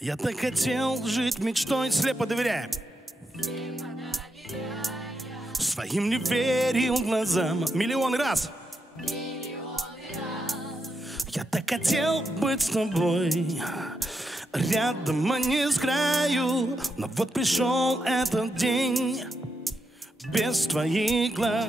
Я так хотел жить мечтой, слепо доверяя. Своим не верил глазам. Миллион раз. Я так хотел быть с тобой. Рядом, а не с краю. Но вот пришел этот день. Без твоих глаз.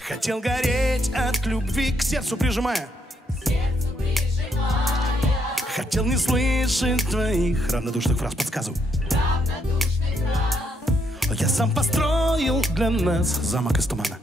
Хотел гореть от любви к сердцу прижимая Хотел не слышать твоих равнодушных фраз. Подсказываю. Я сам построил для нас замок из тумана.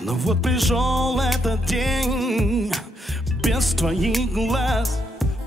Но вот пришел этот день. Без твоих глаз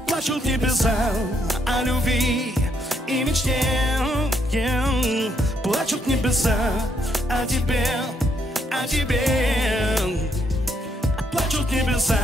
Плачут небеса о любви и мечте. Yeah. Плачут небеса о тебе, о тебе. Плачут небеса,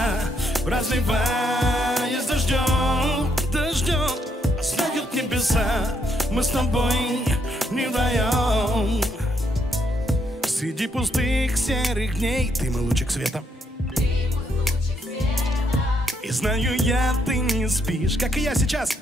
разливаясь дождем, дождем Знают небеса, мы с тобой не вдвоем. Среди пустых серых дней Ты мой лучик света. И знаю я, ты не спишь Как и я сейчас.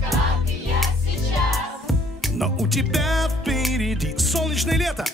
Как и я сейчас. Но у тебя впереди солнечное лето.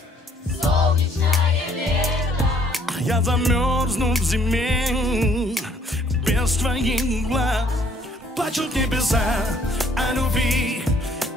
Солнечное лето. А я замерзну в зиме Без твоих глаз Плачут небеса о любви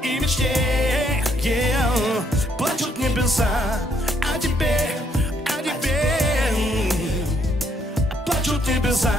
и мечте yeah. Плачут небеса о тебе, о тебе Плачут небеса,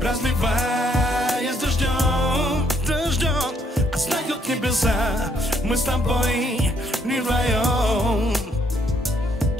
разливаясь дождем, дождем. А знают небеса, мы с тобой не вдвоем.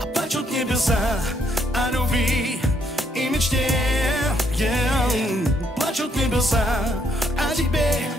А плачут небеса о любви Небеса о тебе,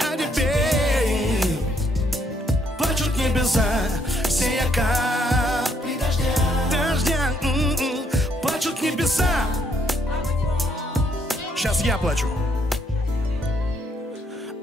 о тебе Плачут небеса, все капли дождя, дождя м-м. Плачут небеса Сейчас я плачу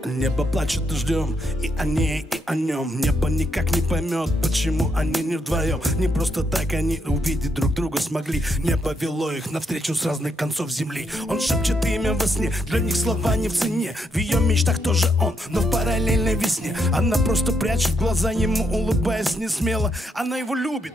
Небо плачет дождем и о ней, и о нем. Небо никак не поймет, почему они не вдвоем. Не просто так они увидеть друг друга смогли. Небо вело их навстречу с разных концов земли. Он шепчет имя во сне, для них слова не в цене. В ее мечтах тоже он, но в параллельной весне. Она просто прячет глаза ему, улыбаясь не смело. Она его любит.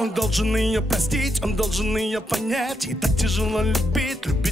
Он должен ее простить, он должен ее понять. И так тяжело любить,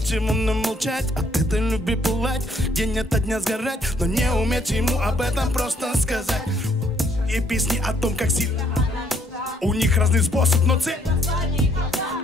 любить ему, но молчать От этой любви пылать, день ото дня сгорать Но не уметь ему об этом просто сказать. И песни о том, как сильно У них разный способ, но цель.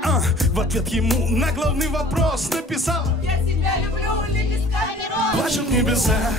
А, В ответ ему на главный вопрос написал. Я тебя люблю, лепестками роз Плачут небеса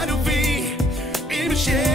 о любви и мечте.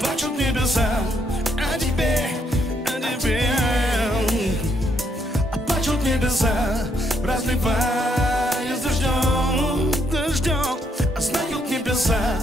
Плачут небеса небеса, разливаясь дождем, дождем знают небеса,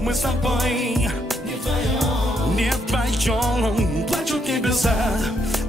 мы с тобой не вдвоем Не вдвоем Плачут небеса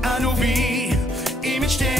о любви и мечте.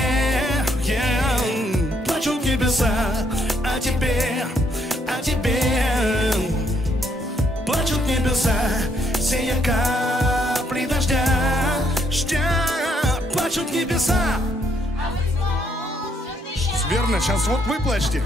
Yeah. Плачут небеса о тебе, о тебе. Плачут небеса, сея Верно, сейчас вот вы плачете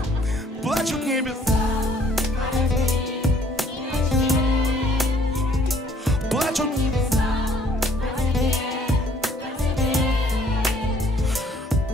Плачут небеса Плачут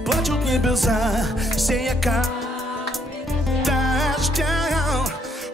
Плачут небеса, сея дождя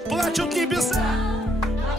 Плачут небеса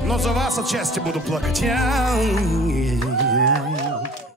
Но за вас отчасти буду плакать. Я.